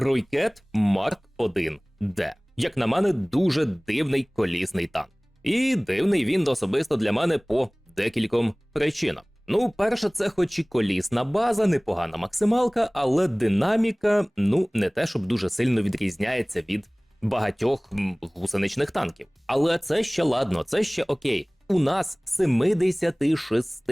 Руйкет Марк 1 Д. Як на мене, дуже дивний колісний танк. І дивний він особисто для мене по декільком причинам. Ну, перше, це хоч і колісна база, непогана максималка, але динаміка, ну, не те, щоб дуже сильно відрізняється від багатьох гусеничних танків. Але це ще ладно, це ще окей. У нас 76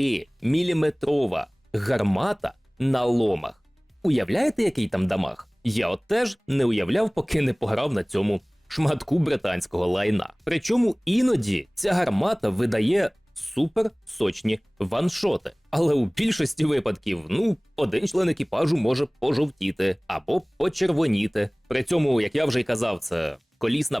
міліметрова гармата на ломах. Уявляєте, який там дамаг? Я от теж не уявляв, поки не пограв на цьому шматку британського лайна. Причому іноді ця гармата видає супер сочні ваншоти. Але у більшості випадків, ну, один член екіпажу може пожовтіти або почервоніти. При цьому, як я вже й казав, це колісна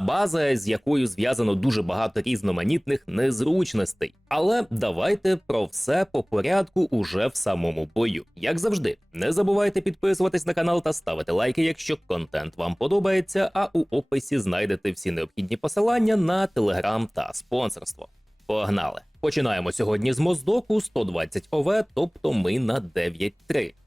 база, з якою зв'язано дуже багато різноманітних незручностей. Але давайте про все по порядку уже в самому бою. Як завжди, не забувайте підписуватись на канал та ставити лайки, якщо контент вам подобається. А у описі знайдете всі необхідні посилання на телеграм та спонсорство. Погнали! Починаємо сьогодні з моздоку 120 ОВ, тобто ми на 9.3.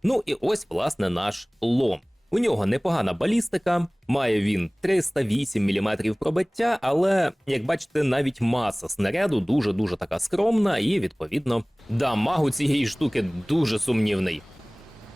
Ну і ось власне наш лом. У нього непогана балістика, має він 308 мм пробиття, але як бачите, навіть маса снаряду дуже дуже така скромна, і відповідно дамаг у цієї штуки дуже сумнівний.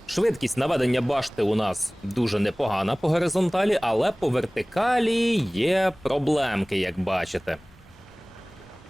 Швидкість наведення башти у нас дуже непогана по горизонталі, але по вертикалі є проблемки, як бачите.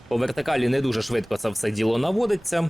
По вертикалі не дуже швидко це все діло наводиться.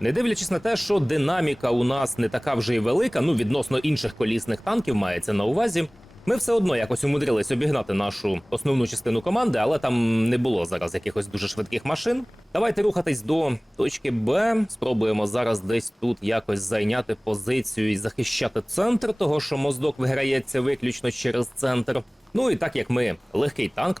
Не дивлячись на те, що динаміка у нас не така вже й велика, ну відносно інших колісних танків мається на увазі. Ми все одно якось умудрились обігнати нашу основну частину команди, але там не було зараз якихось дуже швидких машин. Давайте рухатись до точки Б. Спробуємо зараз десь тут якось зайняти позицію і захищати центр, того що моздок виграється виключно через центр. Ну і так як ми легкий танк,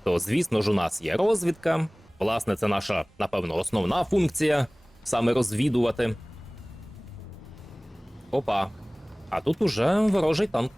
то звісно ж у нас є розвідка. Власне, це наша, напевно, основна функція саме розвідувати. Опа. А тут уже ворожий танк.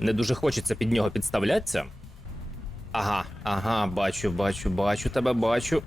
Не дуже хочеться під нього підставлятися. Ага, ага, бачу, бачу, бачу, тебе бачу.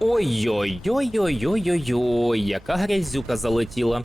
Ой-ой-ой-ой-ой-ой-ой, яка грязюка залетіла.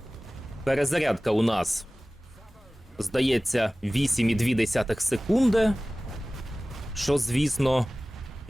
Перезарядка у нас. Здається, 8,2 секунди. Що, звісно,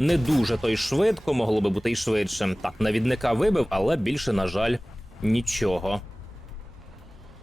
не дуже то й швидко, могло би бути й швидше. Так, навідника вибив, але більше, на жаль, нічого.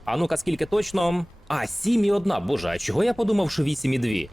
А ну-ка, скільки точно? А, 7,1. Боже, а чого я подумав, що 8,2?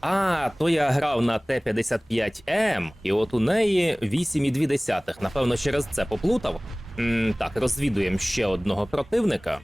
А, то я грав на Т-55М, і от у неї 8,2. Напевно, через це поплутав. М, так, розвідуємо ще одного противника.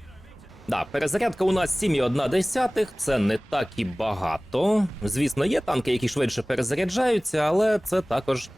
Да, перезарядка у нас 7,1, це не так і багато. Звісно, є танки, які швидше перезаряджаються, але це також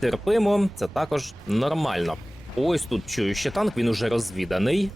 терпимо, це також нормально. Ось тут чую ще танк, він уже розвіданий.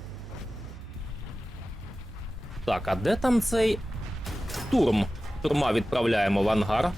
Так, а де там цей турм? Турма відправляємо в ангар.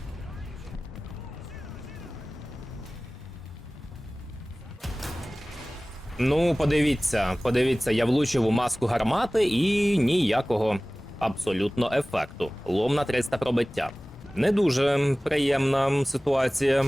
Ну, подивіться, подивіться, я влучив у маску гармати і ніякого абсолютно ефекту. Лом на 300 пробиття. Не дуже приємна ситуація.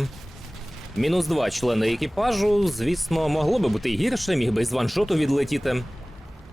Мінус два члени екіпажу, звісно, могло би бути і гірше, міг би з ваншоту відлетіти.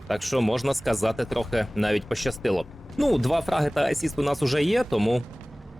Так що можна сказати, трохи навіть пощастило. Ну, два фраги та асіст у нас уже є, тому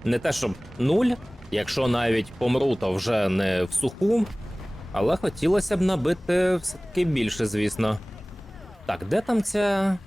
не те, щоб нуль. Якщо навіть помру, то вже не в суху. Але хотілося б набити все-таки більше, звісно. Так, де там ця.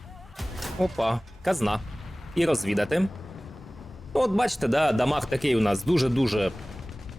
Опа, казна. І розвідати. Ну, От бачите, да, дамаг такий у нас дуже-дуже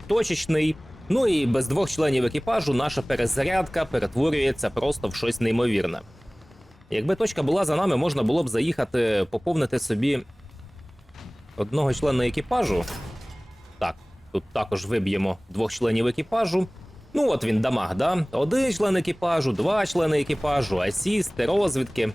точечний. Ну і без двох членів екіпажу наша перезарядка перетворюється просто в щось неймовірне. Якби точка була за нами, можна було б заїхати поповнити собі одного члена екіпажу. Так, тут також виб'ємо двох членів екіпажу. Ну, от він дамаг, да? Один член екіпажу, два члени екіпажу, асісти, розвідки.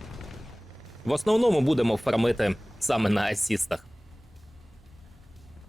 В основному будемо фармити саме на асістах.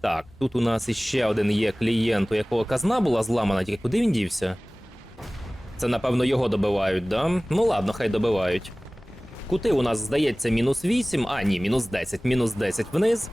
Так, тут у нас іще один є клієнт, у якого казна була зламана, тільки куди він дівся? Це, напевно, його добивають, да? Ну ладно, хай добивають. Кути у нас, здається, мінус 8, а ні, мінус 10, мінус 10 вниз.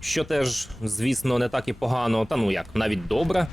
Що теж, звісно, не так і погано, та ну як, навіть добре.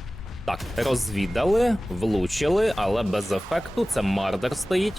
Так, розвідали, влучили, але без ефекту. Це мардер стоїть.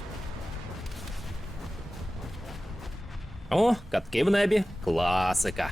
О, катки в небі. Класика.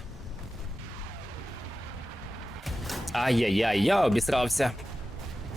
Ай-яй-яй, я обісрався.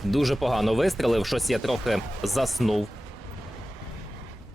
Дуже погано вистрелив, щось я трохи заснув.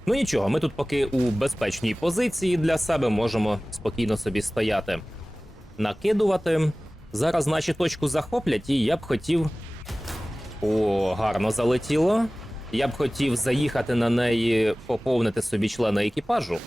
Ну нічого, ми тут поки у безпечній позиції для себе можемо спокійно собі стояти. Накидувати. Зараз наші точку захоплять, і я б хотів. О, гарно залетіло. Я б хотів заїхати на неї, поповнити собі члена екіпажу.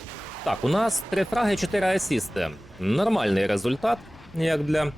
Так, у нас три фраги, чотири асісти. Нормальний результат, як для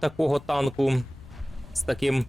такого танку з таким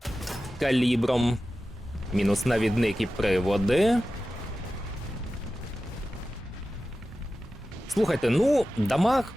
калібром. Мінус навідник і приводи. Слухайте, ну, дамаг.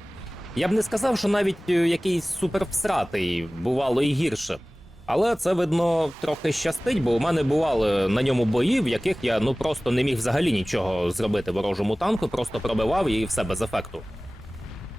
Я б не сказав, що навіть е, якийсь супер всратий, бувало і гірше. Але це видно трохи щастить, бо у мене бували на ньому бої, в яких я ну просто не міг взагалі нічого зробити ворожому танку, просто пробивав і все без ефекту.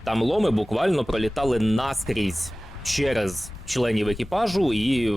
Там ломи буквально пролітали наскрізь через членів екіпажу, і,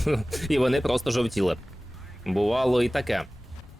і вони просто жовтіли. Бувало і таке.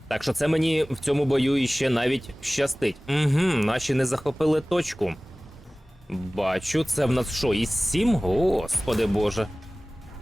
Так що це мені в цьому бою іще навіть щастить. Угу, наші не захопили точку. Бачу, це в нас що, із 7? Господи боже.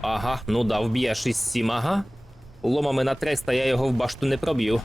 Ага, ну да, вб'єш із 7, ага. Ломами на 300 я його в башту не проб'ю.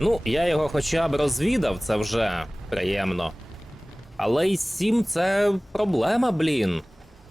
Ну, я його хоча б розвідав, це вже приємно. Але із 7 це проблема, блін.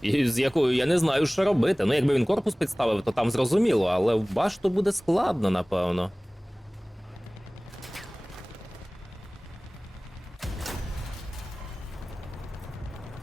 І з якою я не знаю, що робити. Ну, якби він корпус підставив, то там зрозуміло, але в башту буде складно, напевно.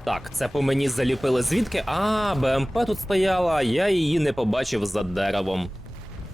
Так, це по мені заліпили звідки? А, БМП тут стояла, я її не побачив за деревом.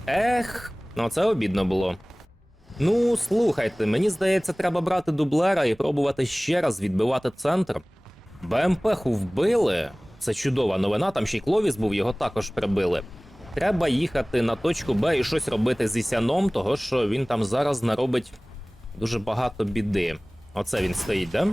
Ех, ну це обідно було. Ну, слухайте, мені здається, треба брати дублера і пробувати ще раз відбивати центр. БМПху вбили. Це чудова новина, там ще й Кловіс був, його також прибили. Треба їхати на точку Б і щось робити з Ісяном, того що він там зараз наробить дуже багато біди. Оце він стоїть, да?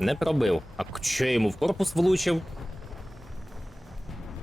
Не пробив. А що йому в корпус влучив?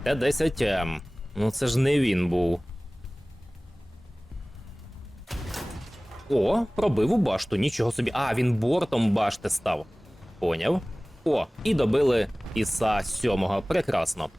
Т-10М. Ну це ж не він був. О, пробив у башту, нічого собі. А, він бортом башти став. Поняв. О, і добили Іса сьомого. Прекрасно.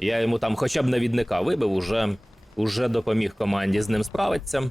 Я йому там хоча б навідника вибив, уже, уже допоміг команді з ним справитися.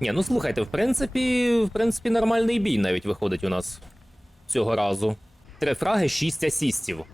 Ні, ну слухайте, в принципі, в принципі, нормальний бій навіть виходить у нас цього разу. Три фраги, шість асістів.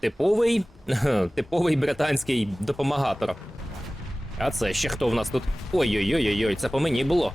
Типовий. Типовий британський допомагатор. А це ще хто в нас тут? Ой-ой-ой, ой це по мені було.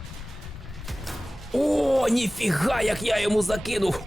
О, ніфіга, як я йому закинув!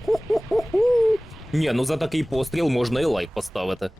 Ні, ну за такий постріл можна і лайк поставити.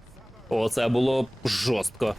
О, це було жорстко.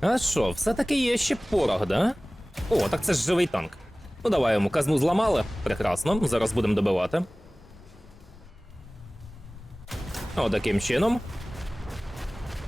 А що, все-таки є ще порох, да? О, так це ж живий танк. Ну давай йому казну зламали. Прекрасно, зараз будемо добивати. О, таким чином.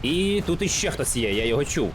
І тут іще хтось є, я його чув.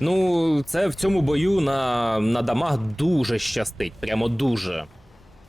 Ну, це в цьому бою на, на дамаг дуже щастить, прямо дуже.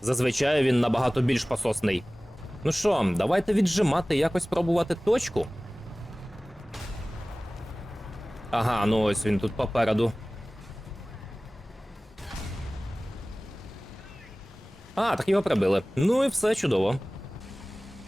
Зазвичай він набагато більш пососний. Ну що, давайте віджимати, якось пробувати точку. Ага, ну ось він тут попереду. А, так його прибили. Ну і все чудово.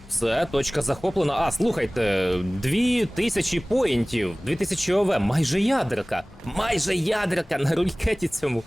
Все, точка захоплена. А, слухайте, дві тисячі поінтів, дві тисячі ОВ, майже ядерка. Майже ядерка на рулькеті цьому,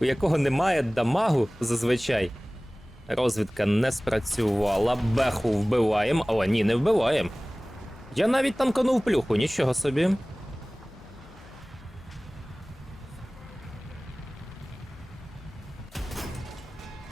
у якого немає дамагу зазвичай. Розвідка не спрацювала. Беху вбиваємо. О, ні, не вбиваємо. Я навіть танканув плюху, нічого собі.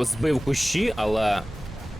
Збив кущі, але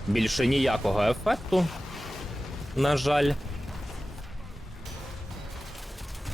більше ніякого ефекту. На жаль.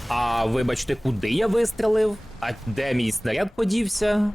А вибачте, куди я вистрелив? А де мій снаряд подівся?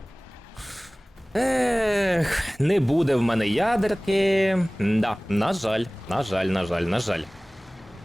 Ех, не буде в мене ядерки. Да, на жаль, на жаль, на жаль, на жаль.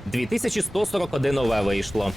2141 ОВ вийшло.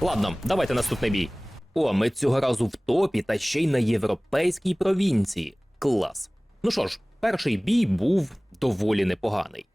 Ладно, давайте наступний бій. О, ми цього разу в топі та ще й на європейській провінції. Клас. Ну що ж, перший бій був доволі непоганий.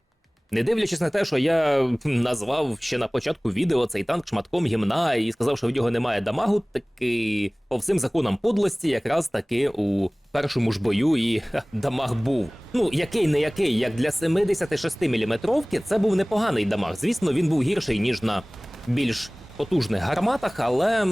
Не дивлячись на те, що я назвав ще на початку відео цей танк шматком гімна і сказав, що в нього немає дамагу, таки по всім законам подлості, якраз таки у першому ж бою і дамаг був. Ну, який не який, як для 76 мм це був непоганий дамаг. Звісно, він був гірший, ніж на більш потужних гарматах, але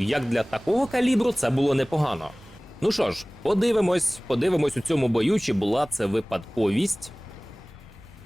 як для такого калібру це було непогано. Ну що ж, подивимось, подивимось у цьому бою, чи була це випадковість,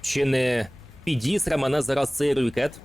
чи не підісре мене зараз цей рюкет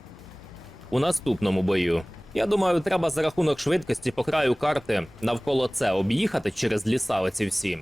у наступному бою. Я думаю, треба за рахунок швидкості по краю карти навколо це об'їхати через ліса оці всі.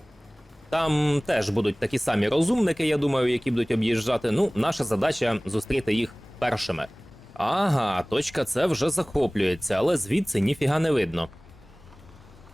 Там теж будуть такі самі розумники, я думаю, які будуть об'їжджати. Ну, наша задача зустріти їх першими. Ага, точка С вже захоплюється, але звідси ніфіга не видно.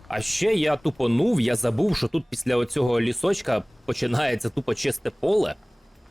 А ще я тупонув, я забув, що тут після оцього лісочка починається тупо чисте поле.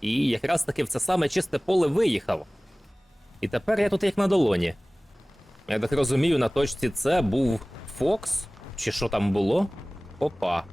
І якраз таки в це саме чисте поле виїхав. І тепер я тут як на долоні. Я так розумію, на точці С був Фокс, чи що там було? Опа.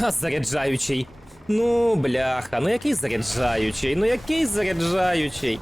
А, заряджаючий. Ну, бляха, ну який заряджаючий? Ну який заряджаючий?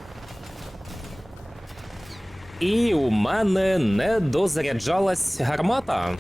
І у мене не дозаряджалась гармата.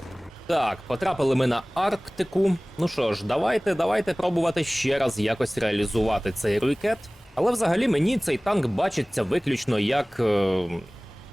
Так, потрапили ми на Арктику. Ну що ж, давайте, давайте пробувати ще раз якось реалізувати цей рюкет. Але взагалі мені цей танк бачиться виключно як е,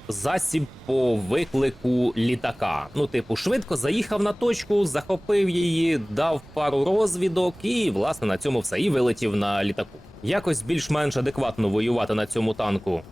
засіб по виклику літака. Ну, типу, швидко заїхав на точку, захопив її, дав пару розвідок, і власне на цьому все і вилетів на літаку. Якось більш-менш адекватно воювати на цьому танку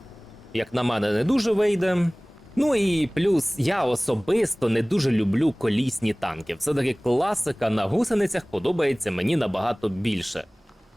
як на мене, не дуже вийде. Ну і плюс я особисто не дуже люблю колісні танки. Все таки класика на гусеницях подобається мені набагато більше.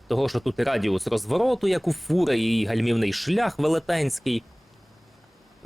Того, що тут і радіус розвороту, як у фури, і гальмівний шлях велетенський.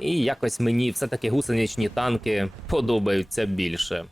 І якось мені все-таки гусеничні танки подобаються більше.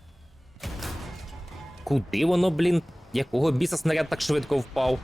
Куди воно, блін? Якого біса снаряд так швидко впав?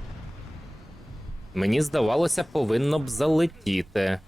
Мені здавалося, повинно б залетіти.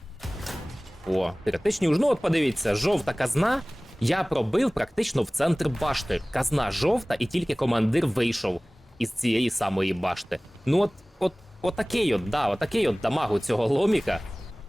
О, теоретичні уж. Ну от подивіться, жовта казна. Я пробив практично в центр башти. Казна жовта, і тільки командир вийшов із цієї самої башти. Ну от, от, отакий от, да, отакий от дамаг у цього ломіка.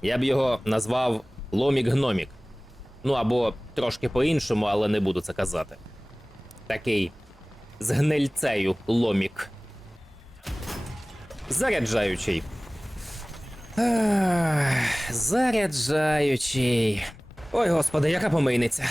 Я б його назвав ломік-гномік. Ну або трошки по-іншому, але не буду це казати. Такий з гнильцею ломік. Заряджаючий. Заряджаючий. Ой, господи, яка помийниця.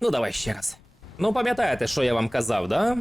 Ну, давай ще раз. Ну, пам'ятаєте, що я вам казав, да?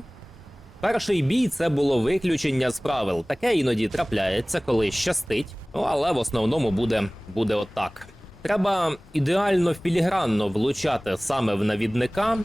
Перший бій це було виключення з правил. Таке іноді трапляється, коли щастить. Ну, але в основному буде, буде отак. Треба ідеально філігранно влучати саме в навідника.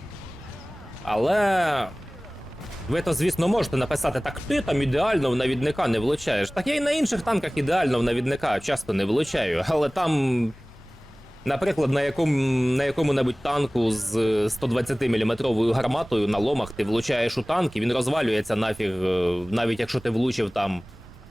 Але ви то, звісно, можете написати, так ти там ідеально в навідника не влучаєш. Так я і на інших танках ідеально в навідника часто не влучаю, але там. Наприклад, на якому на якому-небудь танку з 120 мм гарматою на ломах ти влучаєш у танк і він розвалюється нафіг, е, навіть якщо ти влучив там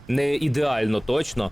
не ідеально точно.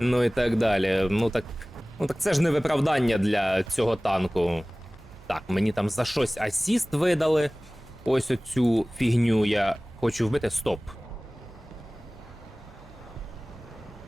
Ну і так далі. Ну так. Ну так це ж не виправдання для цього танку. Так, мені там за щось асіст видали. Ось оцю фігню я хочу вбити. Стоп.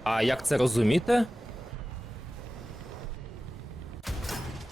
А як це розуміти?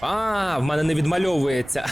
А, в мене не відмальовується.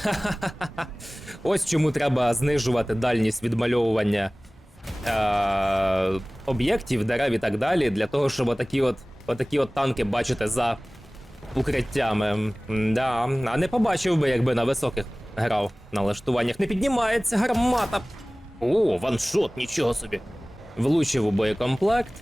Ось чому треба знижувати дальність відмальовування е- об'єктів, дерев і так далі, для того, щоб отакі от, отакі от танки бачити за укриттями. Да. А не побачив би, якби на високих грав налаштуваннях. Не піднімається гармата. О, ваншот, нічого собі. Влучив у боєкомплект.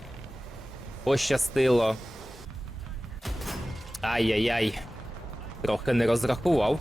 Пощастило. Ай-яй-яй. Трохи не розрахував.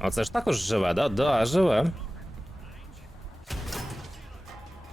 Оце ж також живе, да? Да, живе.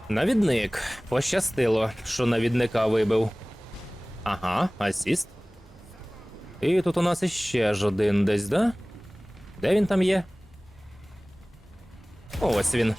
Навідник. Пощастило, що навідника вибив. Ага, асіст. І тут у нас іще ж один десь, да? Де він там є? Ось він.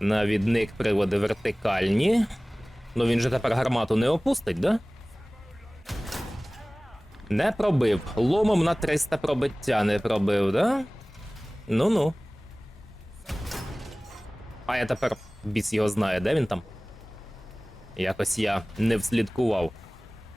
Навідник приводи вертикальні. Ну він же тепер гармату не опустить, да? Не пробив. Ломом на 300 пробиття не пробив, да? Ну-ну. А я тепер біс його знає, де він там? Якось я не вслідкував.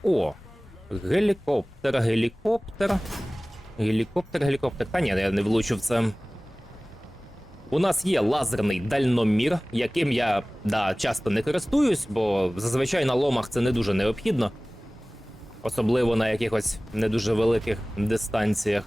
О, гелікоптер, гелікоптер. Гелікоптер, гелікоптер. Та ні, я не влучив це. У нас є лазерний дальномір, яким я да, часто не користуюсь, бо зазвичай на ломах це не дуже необхідно. Особливо на якихось не дуже великих дистанціях.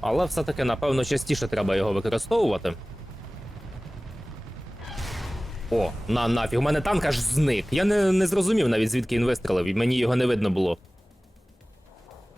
Але все-таки, напевно, частіше треба його використовувати. О, на нафіг. У мене танк аж зник. Я не, не зрозумів навіть звідки він вистрелив, і мені його не видно було.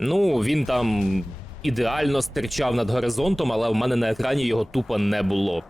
Ну, він там ідеально стирчав над горизонтом, але в мене на екрані його тупо не було.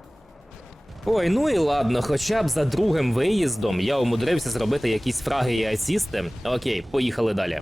Ой, ну і ладно, хоча б за другим виїздом я умудрився зробити якісь фраги і асісти. Окей, поїхали далі.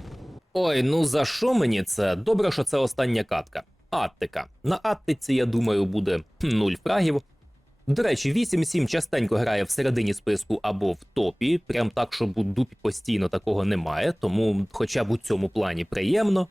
Ой, ну за що мені це? Добре, що це остання катка. Аттика. На Аттиці, я думаю, буде нуль фрагів. До речі, 8-7 частенько грає в середині списку або в топі. Прям так, щоб у дупі постійно такого немає, тому хоча б у цьому плані приємно.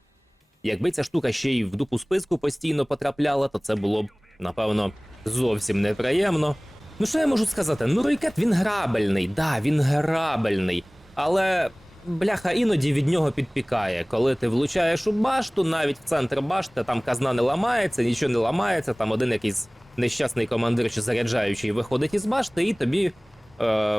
Якби ця штука ще й в дупу списку постійно потрапляла, то це було б, напевно, зовсім неприємно. Ну що я можу сказати? Ну, Ройкет він грабельний, да, він грабельний. Але бляха іноді від нього підпікає. Коли ти влучаєш у башту, навіть в центр башти, там казна не ламається, нічого не ламається, там один якийсь нещасний командир чи заряджаючий виходить із башти, і тобі е,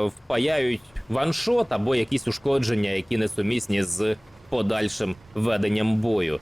впаяють ваншот або якісь ушкодження, які несумісні з подальшим веденням бою.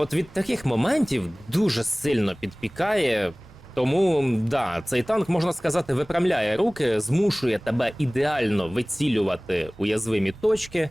От від таких моментів дуже сильно підпікає. Тому да, цей танк можна сказати випрямляє руки, змушує тебе ідеально вицілювати уязвимі точки,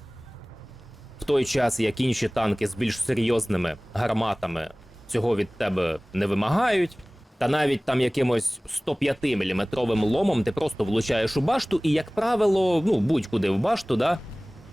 в той час як інші танки з більш серйозними гарматами цього від тебе не вимагають. Та навіть там якимось 105 мм ломом ти просто влучаєш у башту, і, як правило, ну будь-куди в башту, да,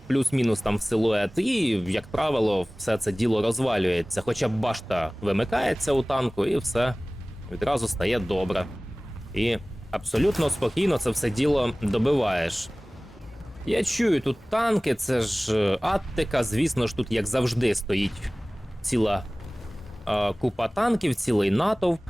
плюс-мінус там в силует, і, як правило, все це діло розвалюється. Хоча башта вимикається у танку, і все відразу стає добре. І абсолютно спокійно це все діло добиваєш. Я чую тут танки, це ж е, Аттика, звісно ж, тут, як завжди, стоїть ціла е, купа танків, цілий натовп.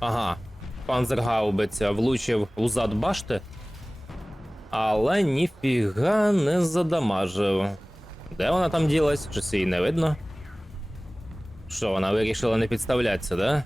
Ага, панзергаубиця влучив у зад башти, але ніфіга не задамажив. Де вона там ділась? Щось її не видно. Що, вона вирішила не підставлятися, да?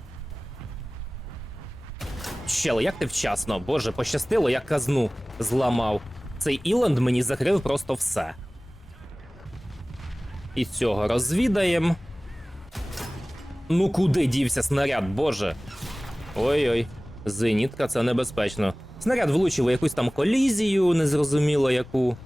Чел, як ти вчасно? Боже, пощастило, я казну зламав. Цей Іланд мені закрив просто все. І цього розвідаємо. Ну куди дівся снаряд, боже? Ой-ой, зенітка, це небезпечно. Снаряд влучив у якусь там колізію, незрозуміло яку.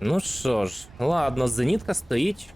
Ну що ж, ладно, зенітка стоїть.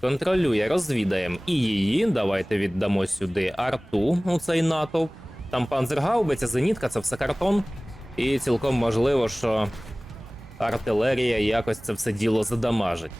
Контролює, розвідаємо. І її. Давайте віддамо сюди арту у цей натовп. Там панзергаубиця, зенітка, це все картон. І цілком можливо, що артилерія якось це все діло задамажить.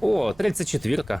О, 34-ка.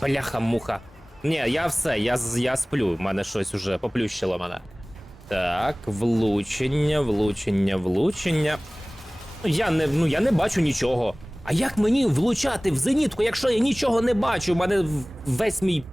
Бляха-муха. Ні, я все, я, я сплю, в мене щось уже поплющило мене. Так, влучення, влучення, влучення. Ну, Я не, ну, я не бачу нічого. А як мені влучати в зенітку, якщо я нічого не бачу? У мене весь мій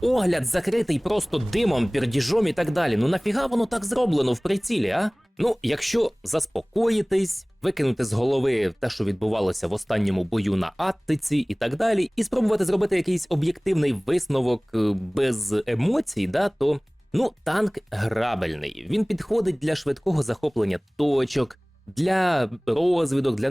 огляд закритий просто димом, пердіжом і так далі. Ну нафіга воно так зроблено в прицілі, а? Ну, якщо заспокоїтись, викинути з голови те, що відбувалося в останньому бою на Аттиці і так далі, і спробувати зробити якийсь об'єктивний висновок е, без емоцій, да, то ну, танк грабельний. Він підходить для швидкого захоплення точок, для розвідок, для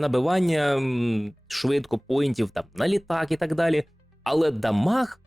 набивання швидко поінтів там на літак і так далі. Але дамаг,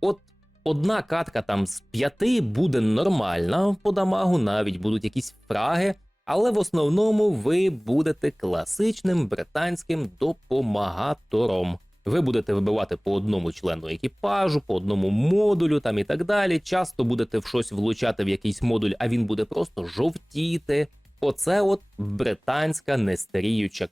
от одна катка там з п'яти буде нормальна по дамагу, навіть будуть якісь фраги. Але в основному ви будете класичним британським допомагатором. Ви будете вибивати по одному члену екіпажу, по одному модулю там і так далі. Часто будете в щось влучати в якийсь модуль, а він буде просто жовтіти. Оце от британська нестаріюча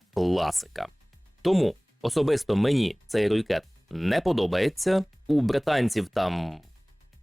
класика. Тому особисто мені цей руйкет не подобається. У британців там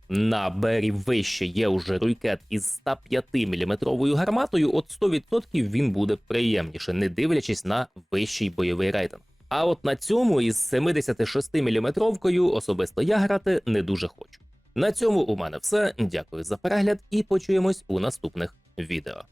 на бері вище є уже руйкет із 105 мм гарматою. От 100% він буде приємніше, не дивлячись на вищий бойовий рейтинг. А от на цьому із 76 мм особисто я грати не дуже хочу. На цьому у мене все. Дякую за перегляд і почуємось у наступних відео.